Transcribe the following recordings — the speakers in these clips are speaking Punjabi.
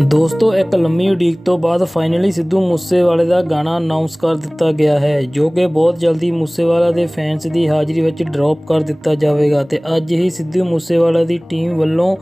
ਦੋਸਤੋ, ਇੱਕ ਲੰਮੀ ਉਡੀਕ ਤੋਂ ਬਾਅਦ ਫਾਈਨਲੀ ਸਿੱਧੂ ਮੂਸੇਵਾਲੇ ਦਾ ਗਾਣਾ ਅਨਾਉਂਸ ਕਰ ਦਿੱਤਾ ਗਿਆ ਹੈ, ਜੋ ਕਿ ਬਹੁਤ ਜਲਦੀ ਮੂਸੇਵਾਲਾ ਦੇ ਫੈਨਸ ਦੀ ਹਾਜ਼ਰੀ ਵਿੱਚ ਡ੍ਰੌਪ ਕਰ ਦਿੱਤਾ ਜਾਵੇਗਾ ਤੇ ਅੱਜ ਹੀ ਸਿੱਧੂ ਮੂਸੇਵਾਲਾ ਦੀ ਟੀਮ ਵੱਲੋਂ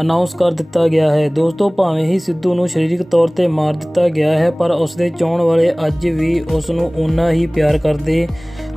ਅਨਾਉਂਸ ਕਰ ਦਿੱਤਾ ਗਿਆ ਹੈ। ਦੋਸਤੋ, ਭਾਵੇਂ ਹੀ ਸਿੱਧੂ ਨੂੰ ਸਰੀਰਕ ਤੌਰ ਤੇ ਮਾਰ ਦਿੱਤਾ ਗਿਆ ਹੈ, ਪਰ ਉਸ ਦੇ ਚਾਹਣ ਵਾਲੇ ਅੱਜ ਵੀ ਉਸ ਨੂੰ ਓਨਾ ਹੀ ਪਿਆਰ ਕਰਦੇ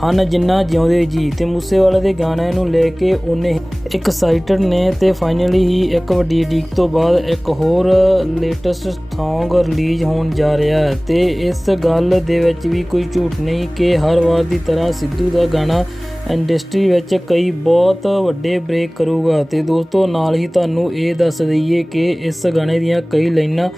ਹਨ ਜਿੰਨਾ ਜਿਉਂਦੇ ਜੀ। ਤੇ ਮੂਸੇਵਾਲੇ ਦੇ ਗਾਣਿਆਂ ਨੂੰ ਲੈ ਕੇ ਉਹਨੇ ਐਕਸਾਈਟਡ ਨੇ ਤੇ ਫਾਈਨਲੀ ਹੀ ਇੱਕ ਵੱਡੀ ਉਡੀਕ ਤੋਂ ਬਾਅਦ ਇੱਕ ਹੋਰ ਲੇਟੈਸਟ Song ਰਿਲੀਜ਼ ਹੋਣ ਜਾ ਰਿਹਾ ਹੈ। ਤੇ ਇਸ ਗੱਲ ਦੇ ਵਿੱਚ ਵੀ ਕੋਈ ਝੂਠ ਨਹੀਂ ਕਿ ਹਰ ਵਾਰ ਦੀ ਤਰ੍ਹਾਂ ਸਿੱਧੂ ਦਾ ਗਾਣਾ ਇੰਡਸਟਰੀ ਵਿੱਚ ਕਈ ਬਹੁਤ ਵੱਡੇ ਬ੍ਰੇਕ ਕਰੂਗਾ। ਤੇ ਦੋਸਤੋ, ਨਾਲ ਹੀ ਤੁਹਾਨੂੰ ਇਹ ਦੱਸ ਦਈਏ ਕਿ ਇਸ ਗਾਣੇ ਦੀਆਂ ਕਈ ਲਾਈਨਾਂ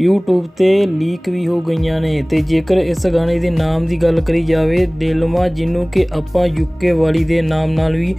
YouTube ਤੇ ਲੀਕ ਵੀ ਹੋ ਗਈਆਂ ਨੇ। ਤੇ ਜੇਕਰ ਇਸ ਗਾਣੇ ਦੇ ਨਾਮ ਦੀ ਗੱਲ ਕਰੀ ਜਾਵੇ, ਦਿਲਮਾ ਜਿਹਨੂੰ ਕਿ ਆਪਾਂ ਯੂਕੇ ਵਾਲੀ ਦੇ ਨਾਮ ਨਾਲ ਵੀ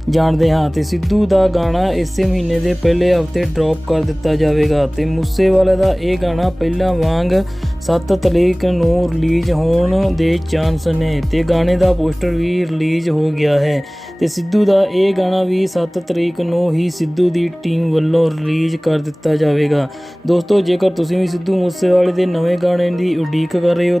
ਜਾਣਦੇ ਹਾਂ, ਤੇ ਸਿੱਧੂ ਦਾ ਗਾਣਾ ਇਸੇ ਮਹੀਨੇ ਦੇ ਪਹਿਲੇ ਹਫ਼ਤੇ ਡ੍ਰੌਪ ਕਰ ਦਿੱਤਾ ਜਾਵੇਗਾ। ਤੇ ਮੂਸੇਵਾਲੇ ਦਾ ਇਹ ਗਾਣਾ ਪਹਿਲਾਂ ਵਾਂਗ 7 ਤਰੀਕ ਨੂੰ ਰਿਲੀਜ਼ ਹੋਣ ਦੇ ਚਾਂਸ ਨੇ ਤੇ ਗਾਣੇ ਦਾ ਪੋਸਟਰ ਵੀ ਰਿਲੀਜ਼ ਹੋ ਗਿਆ ਹੈ ਤੇ ਸਿੱਧੂ ਦਾ ਇਹ ਗਾਣਾ ਵੀ 7 ਤਰੀਕ ਨੂੰ ਹੀ ਸਿੱਧੂ ਦੀ ਟੀਮ ਵੱਲੋਂ ਰਿਲੀਜ਼ ਕਰ ਦਿੱਤਾ ਜਾਵੇਗਾ। ਦੋਸਤੋ, ਜੇਕਰ ਤੁਸੀਂ ਵੀ ਸਿੱਧੂ ਮੂਸੇਵਾਲੇ ਦੇ ਨਵੇਂ ਗਾਣੇ ਦੀ ਉਡੀਕ ਕਰ ਰਹੇ ਹੋ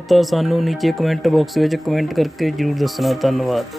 ਤਾਂ ਸਾਨੂੰ ਨੀਚੇ ਕਮੈਂਟ ਬਾਕਸ ਵਿੱਚ ਕਮੈਂਟ ਕਰਕੇ ਜਰੂਰ ਦੱਸਣਾ। ਧੰਨਵਾਦ।